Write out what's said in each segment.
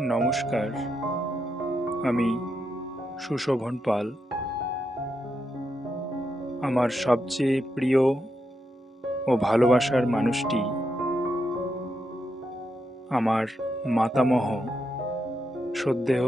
নমস্কার। আমি সুশোভন পাল। আমার সবচেয়ে প্রিয় ও ভালোবাসার মানুষটি আমার মাতামহ সদ্দেহ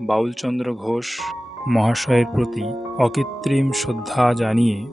বাউলচন্দ্র ঘোষ মহাশয়ের প্রতি অকৃত্রিম শ্রদ্ধা জানিয়ে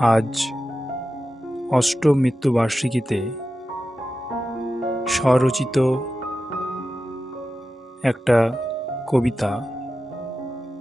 আজ অষ্টম মৃত্যুবার্ষিকীতে স্বরচিত একটা কবিতা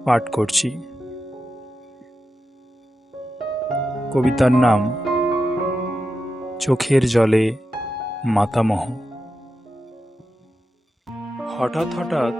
পাঠ করছি। কবিতার নাম, চোখের জলে মাতামহ। হঠাৎ হঠাৎ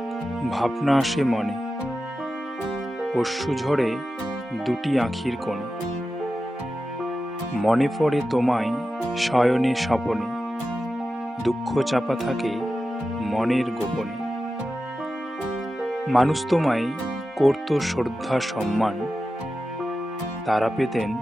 ভাবনা আসে মনে, অশ্রু ঝরে দুটি আখির কোণে। মনে পড়ে তোমায় শয়নে স্বপনে। দুঃখ চাপা থাকে মনের গোপনে। মানুষ তোমায় করত শ্রদ্ধা সম্মান, তারা পেতেন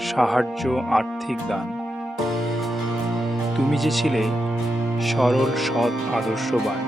সাহায্য আর্থিক দান। তুমি যে ছিলে সরল, সৎ, আদর্শবান,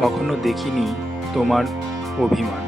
কখনো দেখিনি তোমার অভিমান।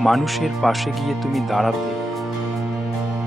মানুষের পাশে গিয়ে তুমি দাঁড়াতে,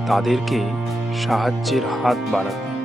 তাদেরকে সাহায্যের হাত বাড়াতে।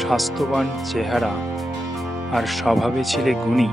স্বাস্থ্যবান চেহারা আর স্বভাবে ছিলে গুণী।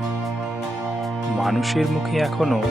মানুষের মুখে এখনও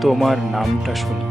তোমার নামটা শুনি।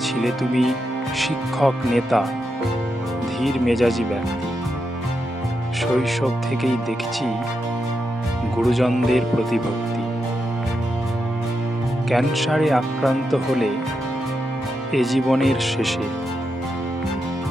ছিলে তুমি শিক্ষক, নেতা, ধীর মেজাজি ব্যক্তি। শৈশব থেকেই দেখছি গুরুজনদের প্রতিভক্তি। ক্যান্সারে আক্রান্ত হলে এ জীবনের শেষে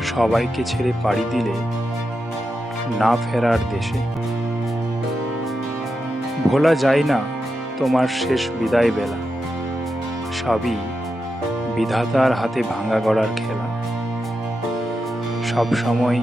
সবাইকে ছেড়ে পাড়ি দিলে না ফেরার দেশে। ভোলা যায় না তোমার শেষ বিদায় বেলা। সবই বিধাতার হাতে ভাঙা গড়ার খেলা। সব সময়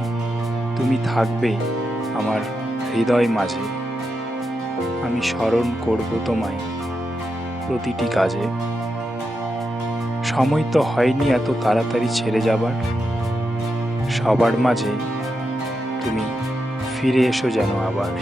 তুমি থাকবে আমার হৃদয় মাঝে। আমি স্মরণ করব তোমায় প্রতিটি কাজে। সময় তো হয়নি এত তাড়াতাড়ি ছেড়ে যাবার। সবার মাঝে তুমি ফিরে এসো যেন আবার।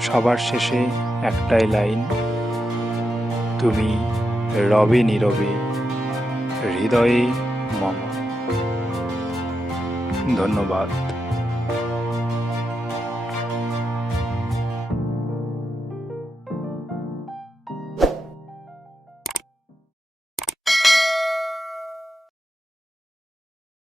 সবার শেষে একটাই লাইন তুমি রবে নীরবে হৃদয়ে মম। ধন্যবাদ।